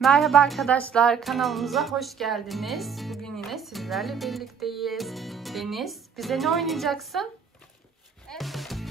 Merhaba arkadaşlar, kanalımıza hoş geldiniz. Bugün yine sizlerle birlikteyiz. Deniz, bize ne oynayacaksın?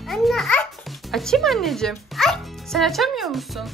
Anne aç. Açayım anneciğim. Aç. Sen açamıyor musun?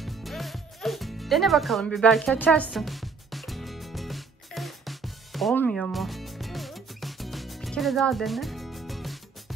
Dene bakalım bir belki açarsın. Olmuyor mu? Kere daha dene.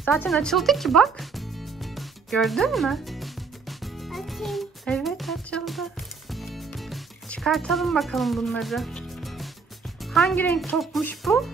Zaten açıldı ki bak. Gördün mü? Açayım. Evet açıldı. Çıkartalım bakalım bunları. Hangi renk topmuş bu?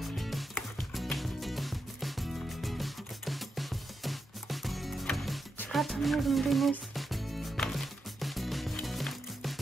Çıkartamıyorum Deniz.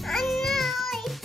Anne.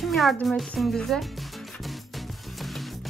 Kim yardım etsin bize?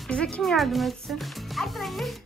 Bize kim yardım etsin? Anne.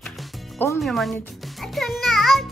Olmuyor mu anneciğim? Aç anne aç.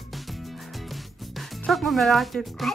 Çok mu merak ettin?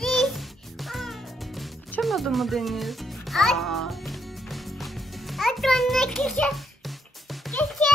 Biz. Açamadın mı Deniz? Aç. Aa, Aç anne kişi. Kişi.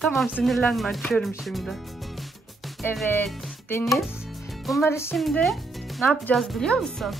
tamam sinirlenme açıyorum şimdi. Evet Deniz. Bunları şimdi ne yapacağız biliyor musun?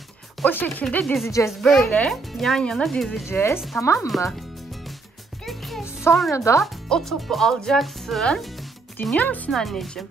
O şekilde dizeceğiz böyle. Yan yana dizeceğiz tamam mı? Sonra da o topu alacaksın. Dinliyor musun anneciğim?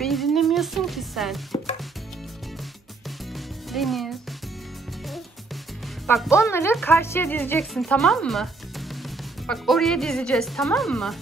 Beni dinlemiyorsun ki sen. Deniz. Bak onları karşıya dizeceksin tamam mı? Bak oraya dizeceğiz tamam mı?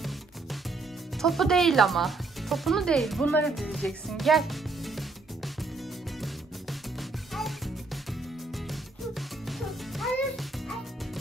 Topu değil ama. Topunu değil bunları dizeceksin. Gel.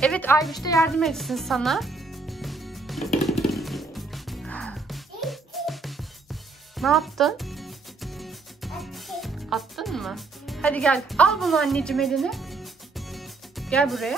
Evet Aybiş de yardım etsin sana. Ne yaptın? Attın mı? Hadi gel. Al bunu anneciğim eline. Gel buraya.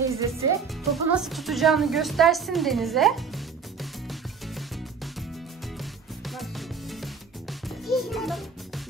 Teyzesi topu nasıl tutacağını göstersin Deniz'e.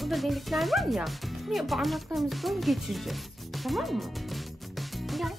Burada, delikler var ya. Buraya parmaklarımızı böyle geçireceğiz. Tamam mı? Gel.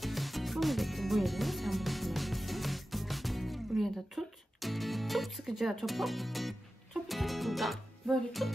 Bunu getir bu yerine. Sen bunu. Buraya da tut. Tut sıkıca topu. Topu tut buradan. Böyle tut.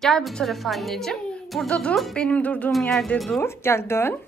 Gel bu tarafa anneciğim. Burada dur. Benim durduğum yerde dur. Gel dön.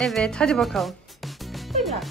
Evet hadi bakalım. Biraz.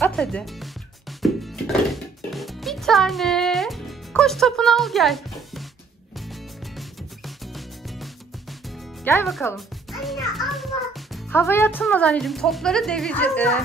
At hadi. Bir tane. Koş topunu al gel. Gel bakalım. Anne alma. Havaya atılmaz anneciğim. Topları devireceğiz. Ee,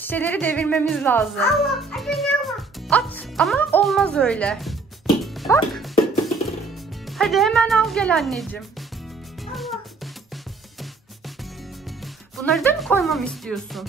şişeleri devirmemiz lazım. Alma. Anne alma. At ama olmaz öyle. Bak. Hadi hemen al gel anneciğim. Bunları da mı koymamı istiyorsun?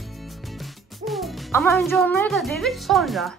Ama önce onları da devir sonra.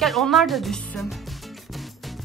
Gel onlar da düşsün.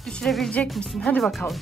Düşürebilecek misin? Hadi bakalım.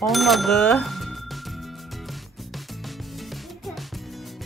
Olmadı.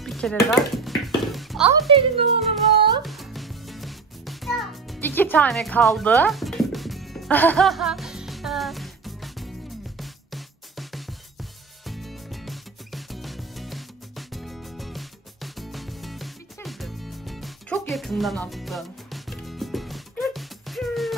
Bir kere daha. Aferin oğluma. İki tane kaldı. yakından attın.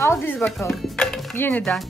Al diz bakalım. Yeniden.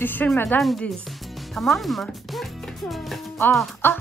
Düşürmeden diz. Tamam mı? Ah ah.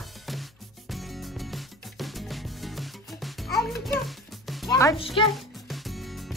Ayşe gel.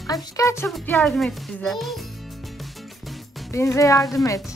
Ayşe gel çabuk yardım et bize. Denize yardım et.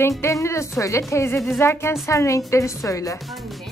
Renklerini de söyle. Teyze dizerken sen renkleri söyle. Hangi?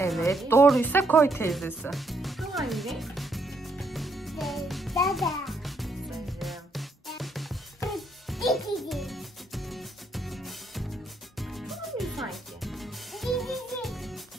Evet. Doğruysa koy teyzesi. Hangi renk?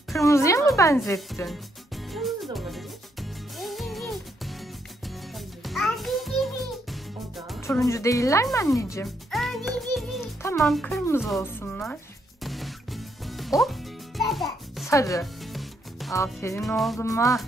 Kırmızıya mı benzettin? Kırmızı da olabilir. Turuncu değiller mi anneciğim? Tamam kırmızı olsunlar. O sarı. Aferin oğluma.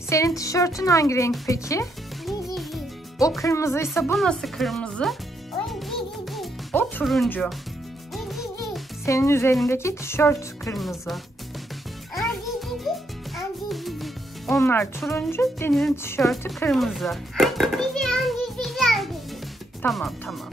Senin tişörtün hangi renk peki? O kırmızıysa bu nasıl kırmızı? O turuncu. Senin üzerindeki tişört kırmızı. Onlar turuncu, Deniz'in tişörtü kırmızı. Tamam tamam.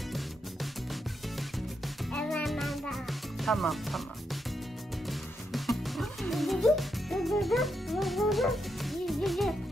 Tamam tamam.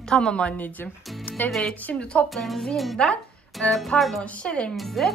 Tamam anneciğim. Evet şimdi toplarımızı yeniden e, pardon şişelerimizi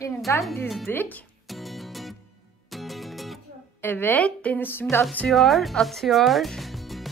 yeniden dizdik. Evet Deniz şimdi atıyor atıyor.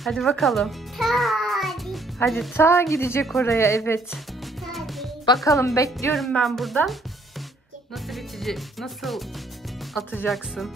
Hadi bakalım. Hadi ta gidecek oraya evet. Bakalım bekliyorum ben buradan. Nasıl bitecek? Nasıl atacaksın?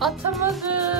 Atamadı.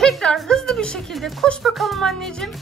Tekrar hızlı bir şekilde koş bakalım anneciğim.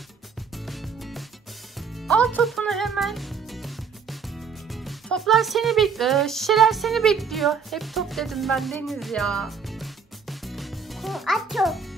Al topunu hemen. Toplar seni bekliyor. Şişeler seni bekliyor. Hep top dedim ben Deniz ya.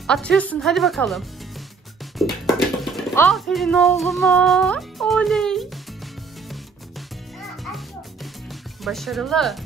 Atıyorsun hadi bakalım. Aferin oğluma. Oley. Başarılı.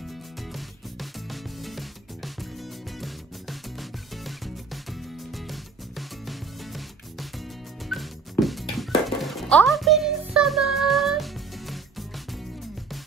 Aferin sana.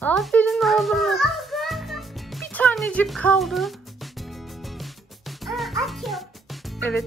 Aferin oğluma. Bir tanecik kaldı. Evet.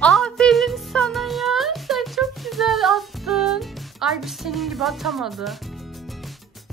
Aferin sana ya. Sen çok güzel attın. Ay biz senin gibi atamadı.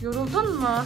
Yoruldun mu?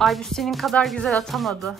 Aybüş senin kadar güzel atamadı.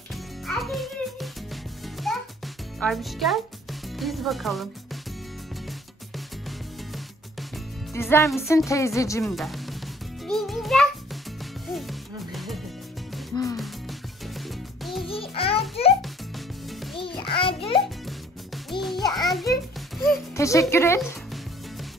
Aybüş gel. Diz bakalım. Dizer misin teyzecim de? Teşekkür et.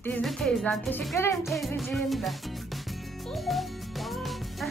Dizli teyzen. Teşekkür ederim teyzeciğim de.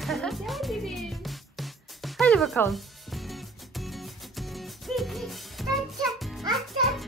Rica ederim. Hadi bakalım.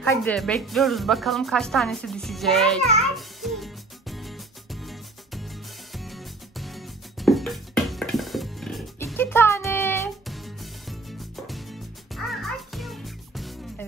Hadi bekliyoruz bakalım kaç tanesi düşecek.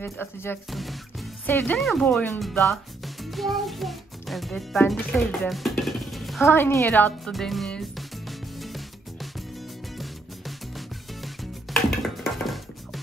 Evet atacaksın. Sevdin mi bu oyunu da? Evet ben de sevdim. Aynı yere attı Deniz.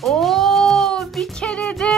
Oo bir kere de.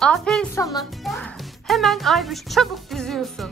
Aferin sana. Hemen Aybuş çabuk diziyorsun.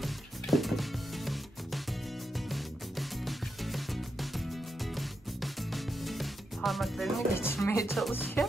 Geçirmeye çalışıyor.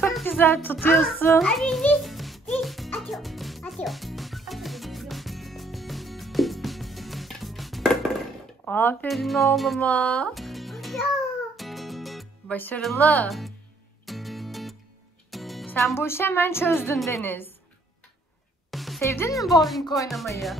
Çok güzel tutuyorsun. Aferin oğluma. Başarılı. Sen bu işi hemen çözdün Deniz. Sevdin mi bowling oynamayı?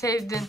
Sevdin.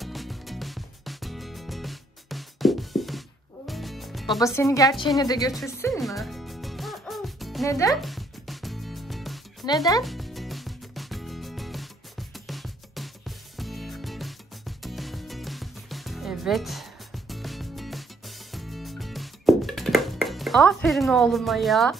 Baba seni gerçeğine de götürsün mü? Neden? Neden? Evet. Aferin oğluma ya.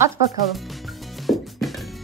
At bakalım.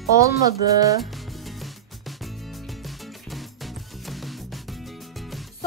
Olmadı.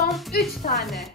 Son 3 tane.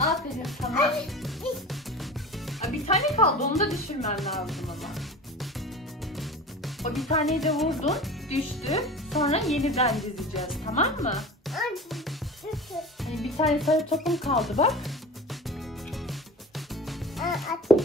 Aferin sana. Aa, Bir tane kaldı. Onu da düşürmen lazım ama. O bir taneyi de vurdun. Düştü. Sonra yeniden dizeceğiz. Tamam mı? Hani bir tane sarı topum kaldı bak. at.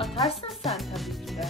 Atarsın sen tabii ki de.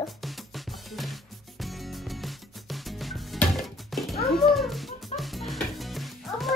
Atıyor. Ama. Ama.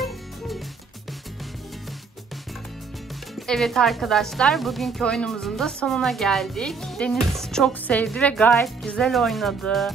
Evet arkadaşlar bugünkü oyunumuzun da sonuna geldik. Deniz çok sevdi ve gayet güzel oynadı.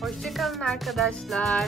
Hoşçakalın arkadaşlar.